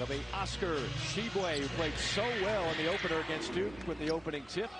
It'll be Oscar Tshiebwe, who played so well in the opener against Duke with the opening tip.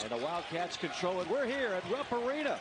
And the Wildcats control it. We're here at Rupp Arena.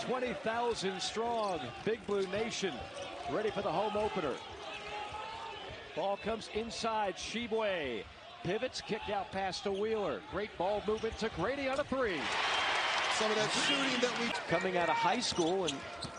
20,000 strong, Big Blue Nation, ready for the home opener. Ball comes inside, Tshiebwe. Pivots, kicked out past to Wheeler. Great ball movement to Grady on a three. Some of that shooting that we Coming out of high school, and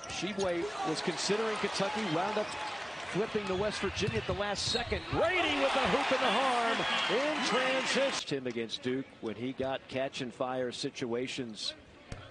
Tshiebwe was considering Kentucky, wound up flipping to West Virginia at the last second. Grady with the hoop and the harm in transition. Him against Duke when he got catch and fire situations.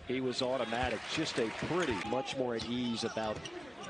He was automatic. Just a pretty, much more at ease about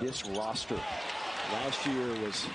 this roster. Last year was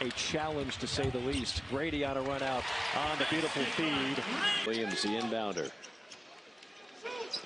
a challenge to say the least. Grady on a run out on the beautiful feed. Williams, the inbounder.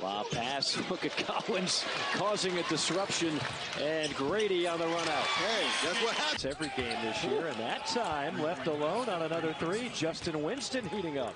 Lob pass. Look at Collins causing a disruption. And Grady on the run out. hey, that's what happened. It's every game this year, and that time left alone on another three. Justin Winston heating up.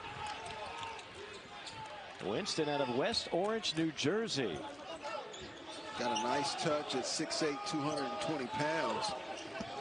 Winston out of West Orange, New Jersey. Got a nice touch at 6'8", 220 pounds.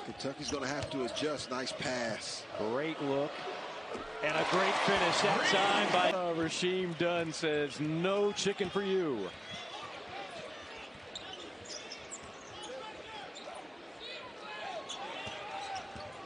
Kentucky's going to have to adjust. Nice pass. Great look. And a great finish that time by uh, Rasheem Dunn says, no chicken for you.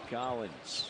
Collins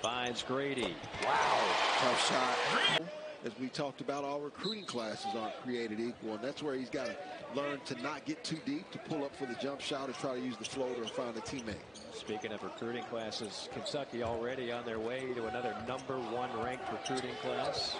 finds Grady. Wow. Tough shot. As we talked about, all recruiting classes aren't created equal, and that's where he's got to learn to not get too deep, to pull up for the jump shot, or try to use the floater and find a teammate. Speaking of recruiting classes, Kentucky already on their way to another number one ranked recruiting class.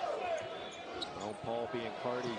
Paul Biancardi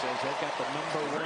says they've got the number one